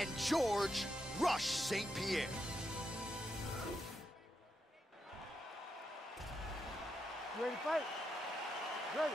and George Rush St. Pierre. You ready to fight? Ready.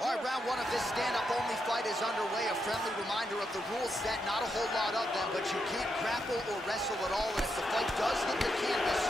All right, round one of this stand-up-only fight is underway. A friendly reminder of the rules set, not a whole lot of them, but you can't grapple or wrestle at all, and if the fight does hit the canvas,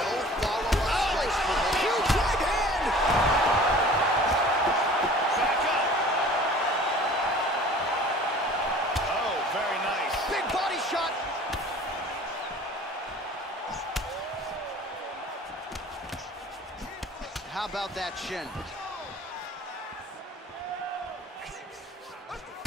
no follow-up about that shin?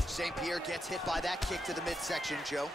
St. Pierre gets hit by that kick to the midsection, Joe.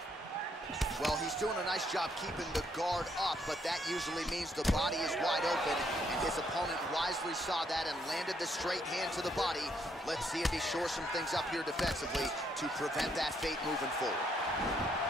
Well, he's doing a nice job keeping the guard up, but that usually means the body is wide open, and his opponent wisely saw that and landed the straight hand to the body. Let's see if he shores some things up here defensively to prevent that fate moving forward.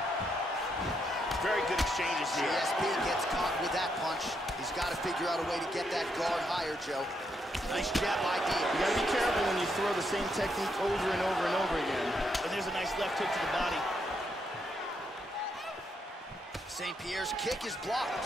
Very good exchanges here. GSP gets caught with that punch. He's got to figure out a way to get that guard higher, Joe. Nice jab by You gotta be careful when you throw the same technique over and over and over again. And there's a nice left hook to the body. St. Pierre's kick is blocked.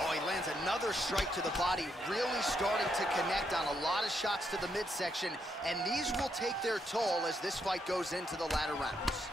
Oh, he lands another strike to the body, really starting to connect on a lot of shots to the midsection, and these will take their toll as this fight goes into the latter rounds.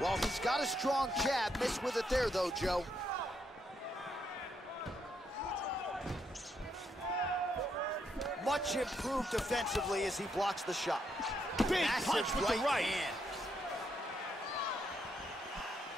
Well, he's got a strong jab. Missed with it there, though, Joe. Much improved defensively as he blocks the shot. Big Massive punch with the right. hand.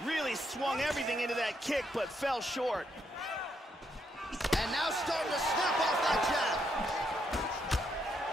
Really swung everything into that kick, but fell short. And now starting to snap off that jab.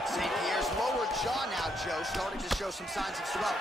St. Pierre's lower jaw now, Joe, starting to show some signs of swelling.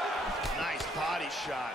Nice body shot.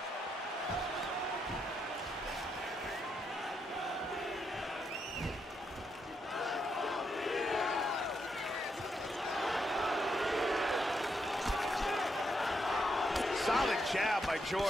Solid jab by George.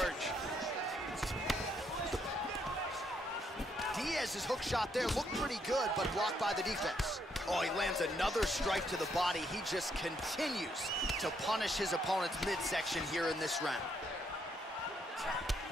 Diaz's hook shot there looked pretty good, but blocked by the defense. Oh, he lands another strike to the body. He just continues to punish his opponent's midsection here in this round.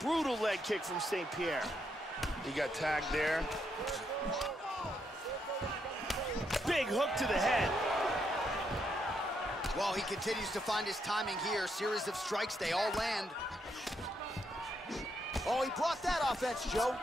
Brutal leg kick from St. Pierre. He got tagged there. Big hook to the head. Well, he continues to find his timing here. Series of strikes, they all land. Oh, he brought that offense, Joe.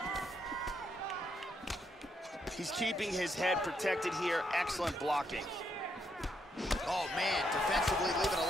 He's keeping his head protected here. Excellent blocking. Oh, man, defensively leaving a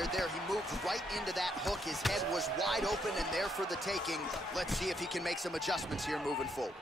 lot to be desired there. He moved right into that hook. His head was wide open and there for the taking. Let's see if he can make some adjustments here moving forward.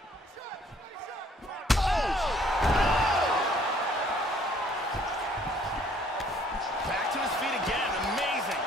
Back to his feet again. Amazing.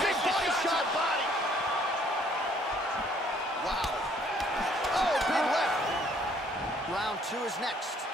Big body shot. body. Wow. Oh, big left. Round two is next.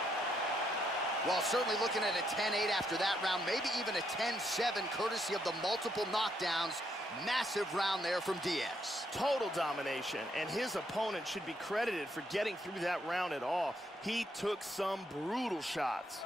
Well, certainly looking at a 10-8 after that round, maybe even a 10-7 courtesy of the multiple knockdowns. Massive round there from Diaz. Total domination, and his opponent should be credited for getting through that round at all. He took some brutal shots.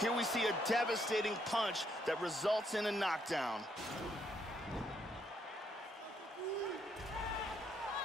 Here we see a devastating punch that results in a knockdown.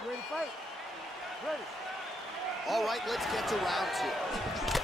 You ready to fight? Ready. All right, let's get to round two.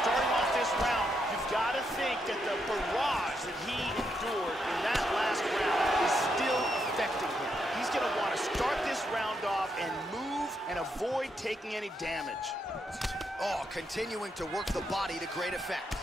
Starting off this round, you've got to think that the barrage that he endured in that last round is still affecting him. He's going to want to start this round off and move and avoid taking any damage. Oh, continuing to work the body to great effect.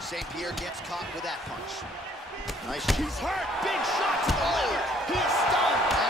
St. Pierre gets caught with that punch. Nice. He's hurt. Big shot to the Oh. liver. He is stunned.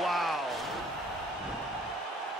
Wow.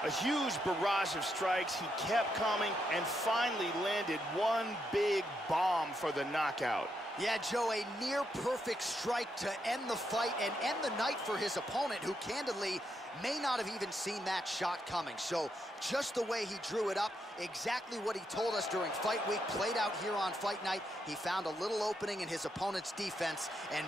A huge barrage of strikes. He kept coming and finally landed one big bomb for the knockout. yeah, Joe, a near perfect strike to end the fight and end the night for his opponent, who candidly may not have even seen that shot coming. So just the way he drew it up, exactly what he told us during fight week, played out here on fight night. He found a little opening in his opponent's defense and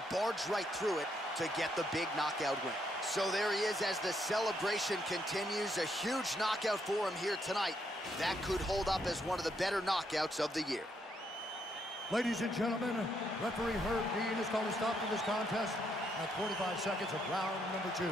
barged right through it to get the big knockout win. So there he is as the celebration continues. A huge knockout for him here tonight. That could hold up as one of the better knockouts of the year. Ladies and gentlemen, referee Herb Dean has called a stop to this contest at 45 seconds of round number two,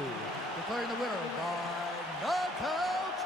declaring the winner by knockout,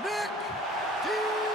Nick Diaz!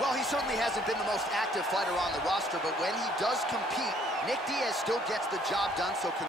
Well, he certainly hasn't been the most active fighter on the roster, but when he does compete, Nick Diaz still gets the job done, so